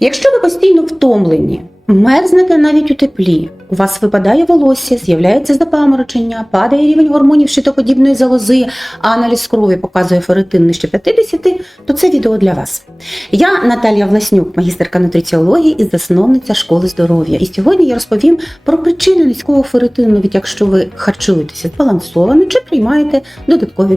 Якщо ви постійно втомлені, мерзнете навіть у теплі, у вас випадає волосся, з'являється запаморочення, падає рівень гормонів щитоподібної залози, а аналіз крові показує ферритин нижче 50, то це відео для вас. Я Наталія Власнюк, магістерка нутриціології і засновниця школи здоров'я. І сьогодні я розповім про причини низького ферритину, навіть якщо ви харчуєтеся збалансовано чи приймаєте додаткові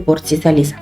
порції заліза.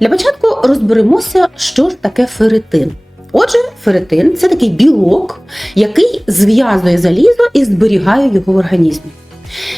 Для початку розберемося, що ж таке ферритин. Отже, ферритин це такий білок, який зв'язує залізо і зберігає його в організмі.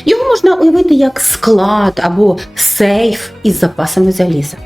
Його можна уявити як склад або сейф із запасами заліза.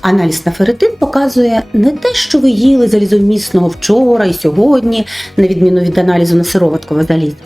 Аналіз на ферритин показує не те, що ви їли залізомісного вчора і сьогодні, на відміну від аналізу на сироваткове залізо,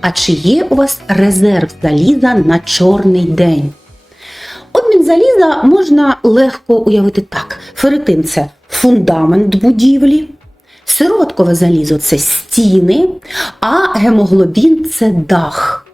а чи є у вас резерв заліза на чорний день. Обмін заліза можна легко уявити так: ферритин це фундамент будівлі, сироваткове залізо це стіни, а гемоглобін це дах.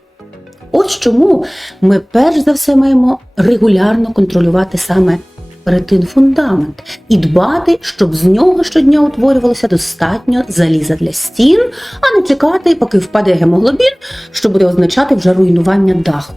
Ось чому ми перш за все маємо регулярно контролювати саме ферритин фундамент і дбати, щоб з нього щодня утворювалося достатньо заліза для стін, а не чекати, поки впаде гемоглобін, що буде означати вже руйнування даху.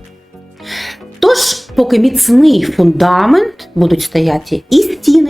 Тож, поки міцний фундамент будуть стояти і стіни,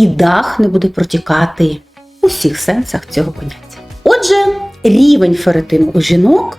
і дах не буде протікати у всіх сенсах цього поняття. Отже, рівень ферритину у жінок,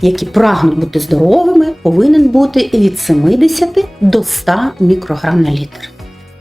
які прагнуть бути здоровими, повинен бути від 70 до 100 мікрограм на літр.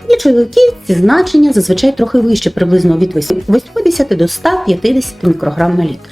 Для чоловіків ці значення зазвичай трохи вище, приблизно від 80 до 150 мікрограм на літр.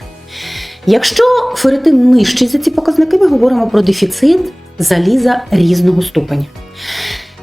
Якщо ферритин нижчий за ці показники, ми говоримо про дефіцит заліза різного ступеня.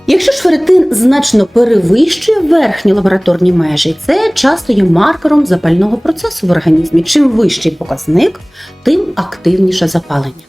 Якщо ж ферритин значно перевищує верхні лабораторні межі, це часто є маркером запального процесу в організмі. Чим вищий показник, тим активніше запалення.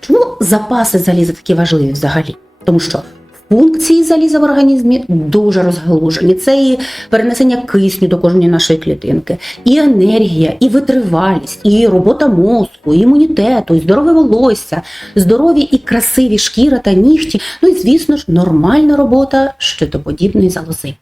Чому запаси заліза такі важливі взагалі? Тому що функції заліза в організмі дуже розгалужені. Це і перенесення кисню до кожної нашої клітинки, і енергія, і витривалість, і робота мозку, і імунітету, і здорове волосся, здорові і красиві шкіра та нігті. Ну і звісно ж, нормальна робота щитоподібної залози.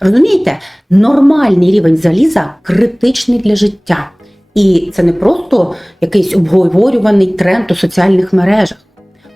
Розумієте, нормальний рівень заліза критичний для життя. І це не просто якийсь обговорюваний тренд у соціальних мережах.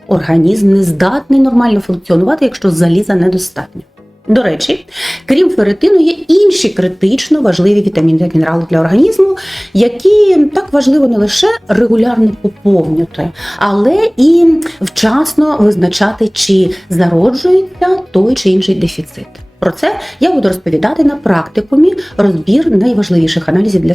Організм не здатний нормально функціонувати, якщо заліза недостатньо. До речі, крім ферритину, є інші критично важливі вітаміни та мінерали для організму, які так важливо не лише регулярно поповнювати, але і вчасно визначати, чи зароджується той чи інший дефіцит. Про це я буду розповідати на практикумі розбір найважливіших аналізів для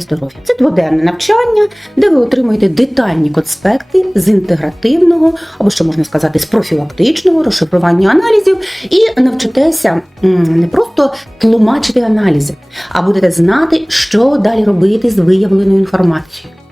здоров'я. Це дводенне навчання, де ви отримуєте детальні конспекти з інтегративного, або що можна сказати, з профілактичного розшифрування аналізів, і навчитеся не просто тлумачити аналізи, а будете знати, що далі робити з виявленою інформацією.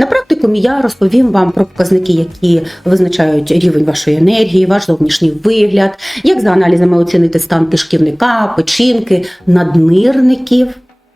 На практикумі я розповім вам про показники, які визначають рівень вашої енергії, ваш зовнішній вигляд, як за аналізами оцінити стан кишківника, печінки, наднирників.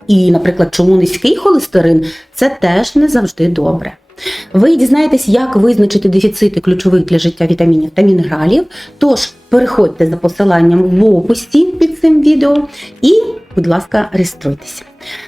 І, наприклад, чому низький холестерин це теж не завжди добре. Ви дізнаєтесь, як визначити дефіцити ключових для життя вітамінів та мінералів. Тож переходьте за посиланням в описі під цим відео і, будь ласка, реєструйтеся.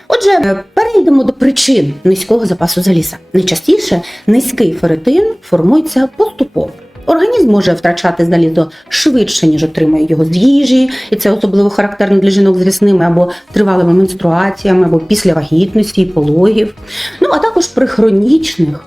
Отже, е, перейдемо до причин низького запасу заліза. Найчастіше низький ферритин формується поступово. Організм може втрачати залізо швидше, ніж отримує його з їжі, і це особливо характерно для жінок з рясними або тривалими менструаціями, або після вагітності і пологів. Ну а також при хронічних,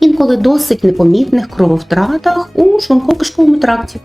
інколи досить непомітних крововтратах у шлунково-кишковому тракті.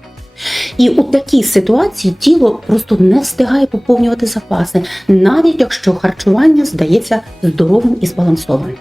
І у такій ситуації тіло просто не встигає поповнювати запаси, навіть якщо харчування здається здоровим і збалансованим.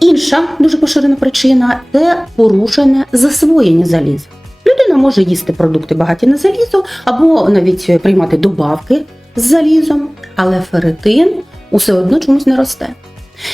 Інша дуже поширена причина це порушене засвоєння заліза. Людина може їсти продукти багаті на залізо або навіть приймати добавки з залізом, але ферритин усе одно чомусь не росте.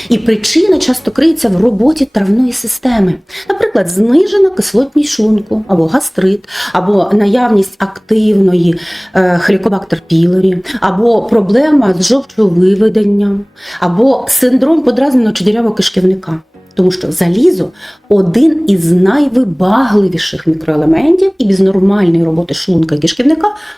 І причина часто криється в роботі травної системи, наприклад, знижена кислотність шлунку, або гастрит, або наявність активної е, хелікобактер пілорі, або проблема з жовчовиведенням, або синдром подразненого чи дірявого кишківника. Тому що залізо один із найвибагливіших мікроелементів, і без нормальної роботи шлунка і кишківника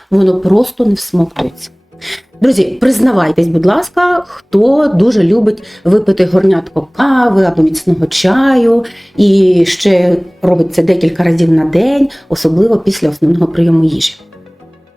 воно просто не всмоктується. Друзі, признавайтесь, будь ласка, хто дуже любить випити горнятко кави або міцного чаю, і ще робить це декілька разів на день, особливо після основного прийому їжі.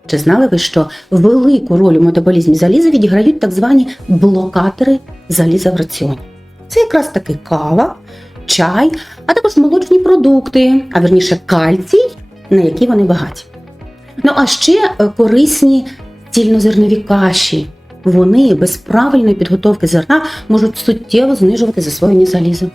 Чи знали ви, що велику роль у метаболізмі заліза відіграють так звані блокатори заліза в раціоні? Це якраз таки кава, чай, а також молочні продукти, а верніше кальцій, на які вони багаті. Ну а ще е, корисні цільнозернові каші. Вони без правильної підготовки зерна можуть суттєво знижувати засвоєння заліза.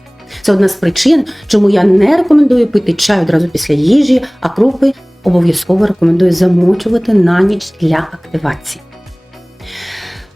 Це одна з причин, чому я не рекомендую пити чай одразу після їжі, а крупи обов'язково рекомендую замочувати на ніч для активації.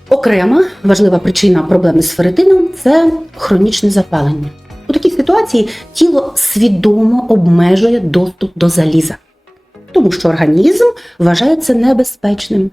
Окрема важлива причина проблеми з ферритином – це хронічне запалення. У такій ситуації тіло свідомо обмежує доступ до заліза, тому що організм вважає це небезпечним.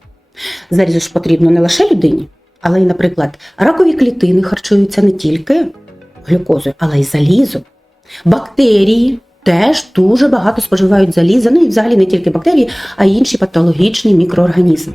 Залізо ж потрібно не лише людині, але й, наприклад, ракові клітини харчуються не тільки глюкозою, але й залізом. Бактерії теж дуже багато споживають заліза, ну і взагалі не тільки бактерії, а й інші патологічні мікроорганізми.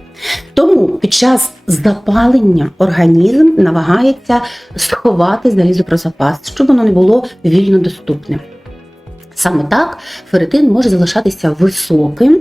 Тому під час запалення організм намагається сховати залізо про запас, щоб воно не було вільно доступним. Саме так ферритин може залишатися високим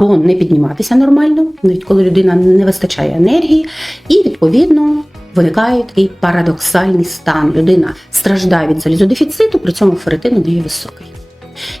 або не підніматися нормально, навіть коли людина не вистачає енергії, і відповідно виникає такий парадоксальний стан. Людина страждає від залізодефіциту, при цьому ферритин у неї високий.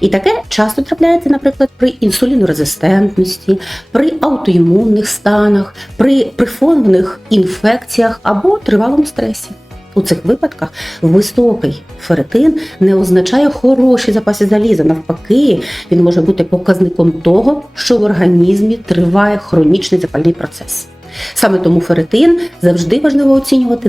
І таке часто трапляється, наприклад, при інсулінорезистентності, при аутоімунних станах, при прифоновних інфекціях або тривалому стресі. У цих випадках високий ферритин не означає хороші запаси заліза. Навпаки, він може бути показником того, що в організмі триває хронічний запальний процес. Саме тому ферритин завжди важливо оцінювати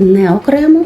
не окремо,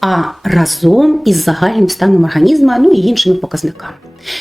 а разом із загальним станом організму, ну і іншими показниками.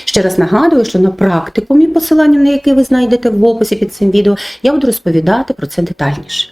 Ще раз нагадую, що на практикумі, посилання на який ви знайдете в описі під цим відео, я буду розповідати про це детальніше.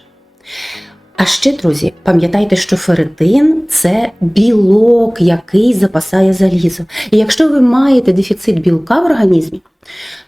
А ще, друзі, пам'ятайте, що ферритин це білок, який запасає залізо. І якщо ви маєте дефіцит білка в організмі,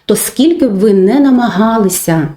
то скільки б ви не намагалися,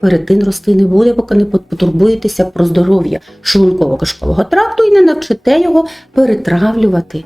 ферритин рости не буде, поки не потурбуєтеся про здоров'я шлунково-кишкового тракту і не навчите його перетравлювати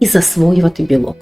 і засвоювати білок.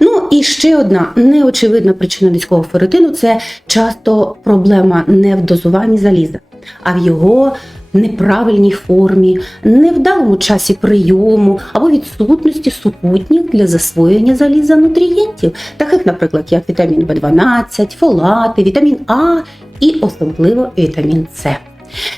Ну і ще одна неочевидна причина низького ферритину це часто проблема не в дозуванні заліза, а в його неправильній формі, невдалому часі прийому або відсутності супутніх для засвоєння заліза нутрієнтів, таких, наприклад, як вітамін В12, фолати, вітамін А і особливо вітамін С.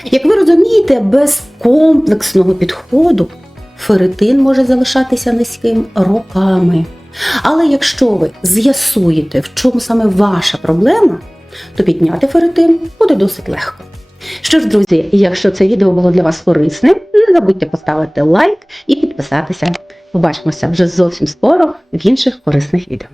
Як ви розумієте, без комплексного підходу ферритин може залишатися низьким роками. Але якщо ви з'ясуєте, в чому саме ваша проблема, то підняти ферритин буде досить легко. Що ж, друзі, якщо це відео було для вас корисним, не забудьте поставити лайк і підписатися. Побачимося вже зовсім скоро в інших корисних відео.